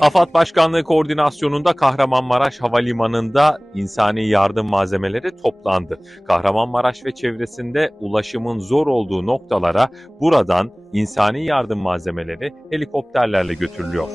AFAD Başkanlığı koordinasyonunda Kahramanmaraş Havalimanı'nda insani yardım malzemeleri toplandı. Kahramanmaraş ve çevresinde ulaşımın zor olduğu noktalara buradan insani yardım malzemeleri helikopterlerle götürülüyor.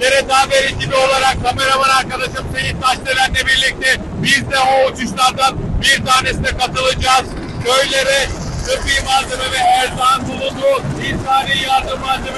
TRT Haber ekibi olarak kameraman arkadaşım Seyit Taşdelen'le birlikte biz de o uçuşlardan bir tanesine katılacağız. Köylere tıbbi malzeme ve erzağın bulunduğu insani yardım malzemelerini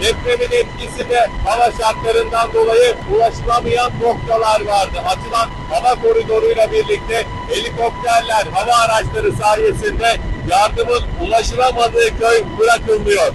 Depremin etkisinde hava şartlarından dolayı ulaşılamayan noktalar vardı. Açılan hava koridoruyla birlikte helikopterler, hava araçları sayesinde yardımın ulaşılamadığı köy bırakılmıyor.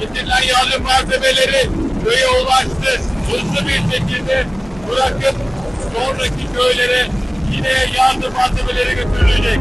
Getirilen yardım malzemeleri köye ulaştı. Hızlı bir şekilde bırakıp sonraki köylere yine yardım malzemeleri götürülecek.